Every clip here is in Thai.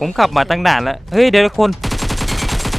ผมขับมาตั้งนานแล้ว เฮ้ย เดี๋ยวทุกคน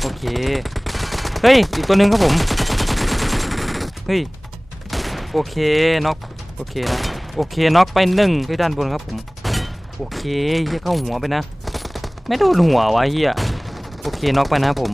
โอเค เฮ้ย อีกตัวหนึ่งครับผม เฮ้ย โอเคน็อกโอเคนะ โอเคน็อกไปหนึ่งที่ด้านบนครับผม โอเคเฮียเข้าหัวไปนะ ไม่โดนหัววะเฮียโอเคน็อกไปนะผม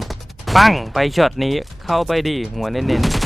ปั้ง ไปช็อตนี้ เข้าไปดิ หัวเน้นๆ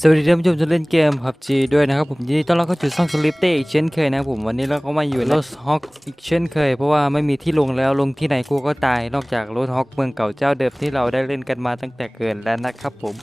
สวัสดีท่านผู้ชมที่เล่นเกม PUBG ด้วยนะครับผมยินดีต้อนรับเข้าสู่ช่องสลิปเต้อีกเช่นเคยนะครับผมวันนี้เราก็มาอยู่รถฮอกอีกเช่นเคย เพราะว่าไม่มีที่ลงแล้วลงที่ไหนกูก็ตาย นอกจากรถฮอกเมืองเก่าเจ้าเดิมที่เราได้เล่นกันมาตั้งแต่เกิดแล้วนะครับผม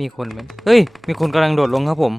มีคนไหมเฮ้ย มีคนกำลังโดดลงครับผม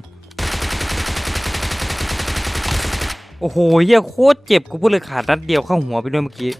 โอ้โหเหี้ยโคตรเจ็บกูพูดเลยขาดนัดเดียวเข้าหัวไปด้วยเมื่อกี้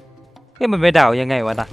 เฮ้ยมันไม่ดาวยังไงวะนะ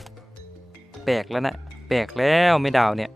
แปลกแล้วนะแปลกแล้วไม่ดาวเนี่ย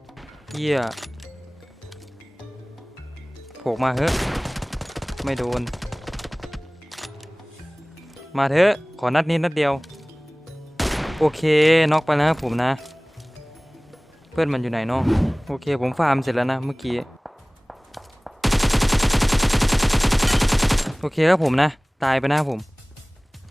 เหี้ยโผล่มาเฮ้ยไม่โดน มาเถอะ ขอนัดนี้นัดเดียว โอเค น็อกไปแล้วผมนะ เพื่อนมันอยู่ไหนเนาะโอเค ผมฟาร์มเสร็จแล้วนะเมื่อกี้ โอเคครับผมนะ ตายไปนะผม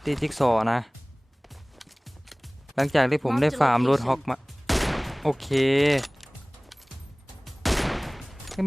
ตีจิ๊กซอนะ หลังจากที่ผมได้ฟาร์มรถฮอกมา โอเค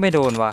ไม่โดนว่ะ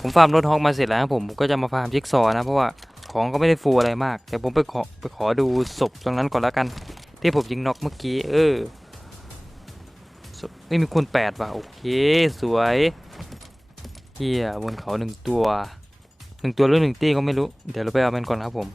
ผมฟาร์มรถฮอกมาเสร็จแล้วครับผมก็จะมาฟาร์มจิ๊กซอว์นะเพราะว่าของก็ไม่ได้ฟูอะไรมาก แต่ผมไปขอไปขอดูศพตรงนั้นก่อนแล้วกัน ที่ผมยิงน็อกเมื่อกี้ เออไม่มีคนแปดว่ะโอเค สวยเฮียบนเขาหนึ่งตัวหนึ่งตัวหรือหนึ่งตี้ก็ไม่รู้ เดี๋ยวเราไปเอามันก่อนครับผม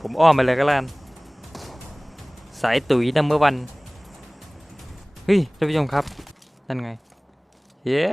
ผมอ้อมไปเลยก็แล้วกันสายตุ๋ยนัมเบอร์วัน เฮ้ยท่านผู้ชมครับ นั่นไง เย้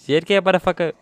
เสียดแกบัตฟักเกอร์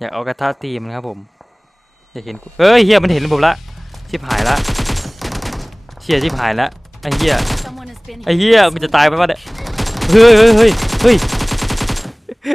อยากเอากระทะตีมันครับผมอยากเห็นเฮ้ยเฮียมันเห็นผมละชิบหายละเชี่ยชิบหายละไอ้เฮียไอ้เฮียมันจะตายไปปะเนี่ยเฮ้ยเฮ้ยเฮ้ยเฮ้ย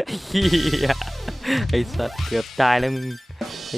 ไอ้เฮียไอ้สัตว์เกือบตายแล้วมึงไอ้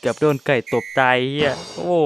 เกือบโดนไก่ตบตายไอ้เฮียโอ้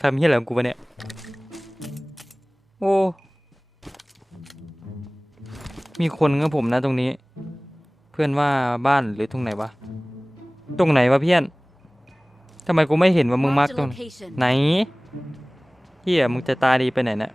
ทำเฮียอะไรของกูวะเนี่ยโอ้ มีคนกับผมนะตรงนี้ เพื่อนว่าบ้านหรือตรงไหนวะ ตรงไหนวะเพื่อนทำไมกูไม่เห็นว่ามึงมาร์ก Marked ต a รงไหน location. ไหนเฮียมึงจะตาดีไปไหนเนี่ย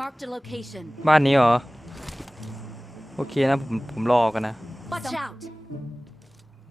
Marked a location. บ้านนี้เหรอ โอเคนะผมผมรอกันนะ Watch out.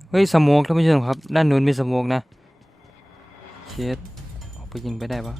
เฮ้ยสโมกท่านผู้ชมครับ ด้านนู้นมีสโมกนะเชดออกไปยิงไปได้ปะ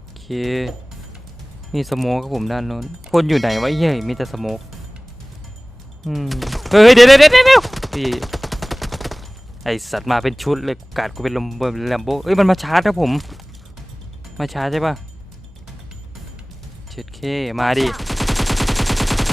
โอเค มีสโมกครับผมด้านนู้นคนอยู่ไหนวะเฮ้ยมีแต่สโมกอืมเฮ้ยเดี๋ยวเดี๋ยวเดี๋ยวเดี๋ยวพี่ไอสัตว์มาเป็นชุดเลยกาดกูเป็นลมเบอร์แลมโบเอ้ยมันมาชาร์จครับผม มาชาร์จใช่ปะเช็ดเคมาดิ Watch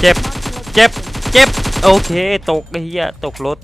out. เจ็บ Marked a เจ็บ location. เจ็บโอเคตกไอ้เหี้ยตกรถ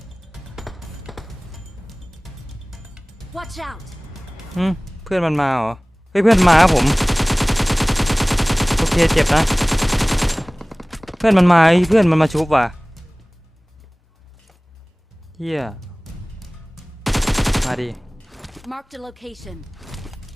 Watch out. อืมเพื่อนมันมาเหรอเฮ้ยเพื่อนมาครับผมโอ เคเจ็บนะ เพื่อนมันมาไอ้เพื่อนมันมาชุบว่ะเฮียมาดิ Marked a location.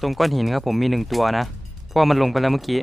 ตรงก้อนหินครับผมมีหนึ่งตัวนะเพราะว่ามันลงไปแล้วเมื่อกี้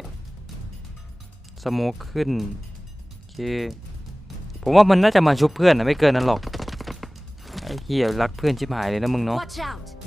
สโมกขึ้นโอเคผมว่ามันน่าจะมาชุบเพื่อนนะไม่เกินนั้นหรอกไอ้เฮียรักเพื่อนชิบหายเลยนะมึงเนาะ Watch out.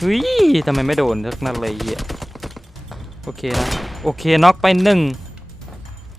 เฮ้ยทำไมไม่โดนสักนัดเลยเฮียโอเคนะ โอเคน็อกไปหนึ่ง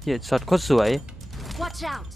เฮียช็อตโคตรสวย Watch out.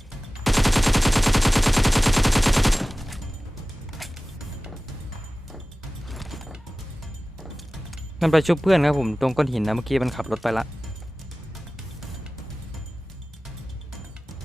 มันไปชุบเพื่อนครับผมตรงก้อนหินนะเมื่อกี้มันขับรถไปละ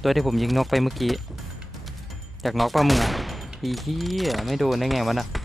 ตัวที่ผมยิงนกไปเมื่อกี้อยากน็อกป่ะมึงอะอีเหี้ยไม่โดนได้ไงวะน่ะไหน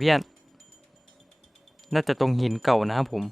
เพี่อนน่าจะตรงหินเก่านะครับผม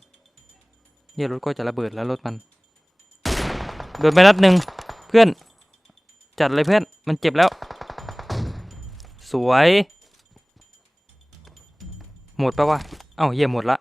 เฮียรถก็จะระเบิดแล้วรถมัน โดนไปนัดหนึ่งเพื่อน จัดเลยเพื่อน มันเจ็บแล้ว สวย หมดปะวะ เอ้าเหี้ยหมดละ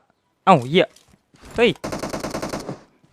เอ้าเหี้ย เฮ้ย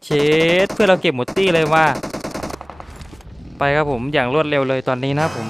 เชดเพื่อนเราเก็บหมดตี้เลยว่า ไปครับผมอย่างรวดเร็วเลยตอนนี้นะผม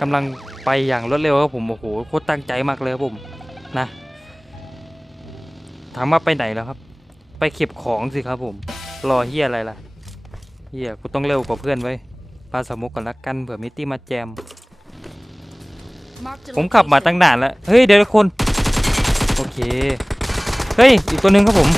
กำลังไปอย่างรวดเร็วครับผมโอ้โหโคตรตั้งใจมากเลยครับผม นะถามว่าไปไหนแล้วครับ ไปเก็บของสิครับผม รอเฮียอะไรล่ะเฮียกูต้องเร็วกว่าเพื่อนไว้ยปลาสมุกก่อนละกันเผื่อมิตตี้มาแจม Marked a ผมขับมา location. ตั้งนานแล้วเฮ้ยเดี๋ยวละคนโอเคเฮ้ยอีกตัวหนึ่งครับผม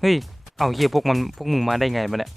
เฮ้ยเอาเหี้ยพวกมันพวกมึงมาได้ไงมาเนี่ย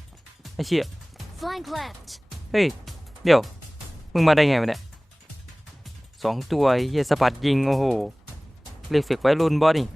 ไอ้เชี่ย Flank left. เฮ้ยเดี๋ยวมึงมาได้ไงมาเนี่ย สองตัวเหี้ยสะบัดยิง โอ้โหเรียกเฟกไว้รุนบอสนี่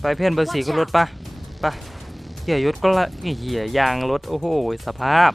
ไปเพื่อนเบอร์สี่ก็รถปะปะเหียยศก็ละเหียยางรถ โอ้โห สภาพ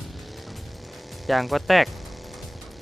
ยางก็แตก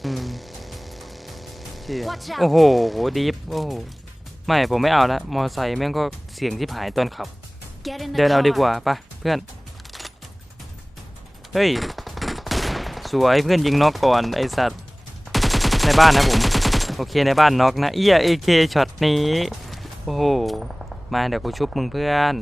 อืมเชี่ยโอ้โหดีฟโอ้โห ไม่ ผมไม่เอาละมอไซค์แม่งก็เสียงที่หายตอนขับ เดินเอาดีกว่าปะเพื่อน เฮ้ย สวยเพื่อนยิงนอกก่อนไอสัตว์ ในบ้านนะผม โอเคในบ้านน็อกนะ เอียเอเคช็อตนี้ โอ้โห มาเดี๋ยวกูชุบมึงเพื่อน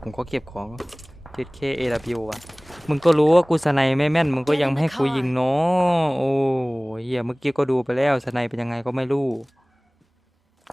ผมก็เก็บของเจ็ดเคเอวอะมึงก็รู้ว่ากูสไนไม่แม่น มึงก็ยังไม่ให้กูยิงเนาะโอ้เฮียเมื่อกี้ก็ดูไปแล้วสไนเป็นยังไงก็ไม่รู้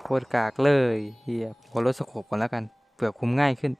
โคตรกากเลยเฮียขอลดสโคปก่อนแล้วกันเผื่อคุมง่ายขึ้น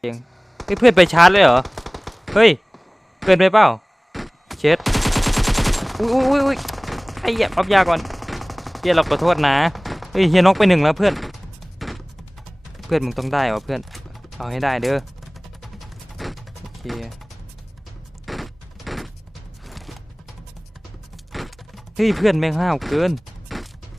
เองเฮ้ยเพื่อนไปชาร์จเลยเหรอ เฮ้ย เกินไปเปล่า เช็ด อุ้ยอุ้ยอุ้ย ไอ้เหี้ยปั๊บยาก่อนเฮียเราขอโทษนะเฮ้ยเฮียน็อกไปหนึ่งแล้วเพื่อน เพื่อนมึงต้องได้วะเพื่อน เอาให้ได้เด้อโอเคเฮ้ยเพื่อนแม่งห้าวเกิน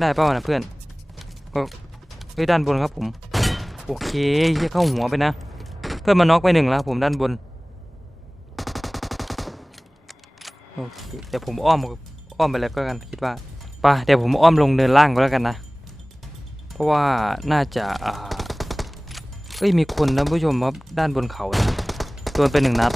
ได้เปล่านะเพื่อนก็เฮ้ยด้านบนครับผม โอเคเฮียเข้าหัวไปนะ เพื่อนมาน็อกไปหนึ่งแล้วผมด้านบนโอเคเดี๋ยวผมอ้อม อ้อมไปแล้วก็กันคิดว่าไป่ะเดี๋ยวผมอ้อมลงเนินล่างก็แล้วกันนะ เพราะว่าน่าจะอ่าเอ้ยมีคนนะผู้ชมครับด้านบนเขานะโดนไปหนึ่งนัด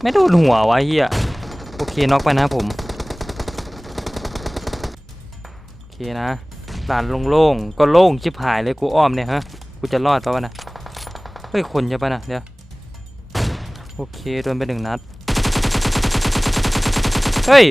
ไม่โดนหัววะเฮียโอเคน็อกไปนะผมโอเคนะลานโล่งๆก็โล่งชิบหายเลยกูอ้อมเนี่ยฮะกูจะรอดปะวะนะเฮ้ยคนใช่ปะนะเดี๋ยวโอเคโดนไปหนึ่งนัดเฮ้ย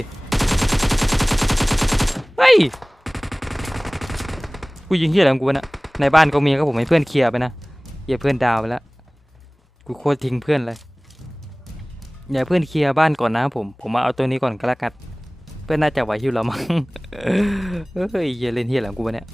เฮ้ยกูยิงที่อะไรของกูวะนะในบ้านก็มีครับผมให้เพื่อนเคลียร์ไปนะอย่าเพื่อนดาวไปแล้วกูโคตรทิ้งเพื่อนเลยอย่าเพื่อนเคลียร์บ้านก่อนนะผม ผมมาเอาตัวนี้ก่อนก็แล้วกันเพื่อนน่าจะไหวอยู่แล้วมั้งเฮ้ยอย่าเล่นเฮียอะไรของกูวะเนี่ย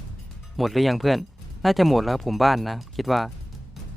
หมดหรือยังเพื่อน น่าจะหมดแล้วครับผมบ้านนะ คิดว่า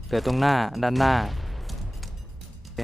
เหลือตรงหน้าด้านหน้าโอ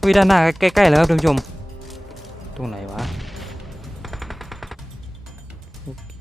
เฮ้ยด้านหน้าใกล้ๆแล้วครับท่านผู้ชม ตรงไหนวะ อเค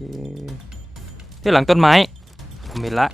ที่หลังต้นไม้ผมเห็นละ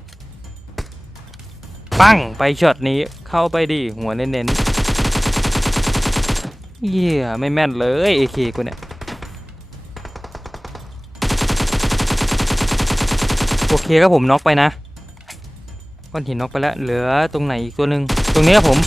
ปั้งไปช็อตนี้เข้าไปดิหัวเน้นๆเยี่ยไม่แม่นเลยเอเคกูเนี่ยโอเคครับผมน็อกไปนะก้อนหินน็อกไปแล้วเหลือตรงไหนอีกตัวหนึ่งตรงนี้ครับผม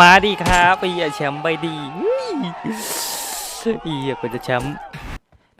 มาดีครับไปเหี้ยแชมป์ไปดีอีเหี้ยกว่าจะแชมป์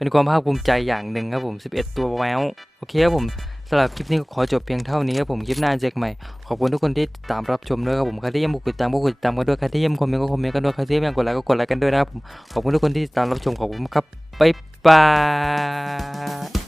เป็นความภาคภูมิใจอย่างหนึ่งครับผม 11 ตัวแววโอเคครับผมสำหรับคลิปนี้ก็ขอจบเพียงเท่านี้ครับผมคลิปหน้าเจอกันใหม่ ขอบคุณทุกคนที่ติดตามรับชมด้วยครับผมใครที่ยังไม่กดติดตามก็กดติดตามกันด้วยใครที่ยังคอมเมนต์ก็คอมเมนต์กันด้วยใครที่ยังกดไลค์ก็กดไลค์กันด้วยนะครับผมขอบคุณทุกคนที่ติดตามรับชมขอบคุณครับบ๊ายบา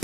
ย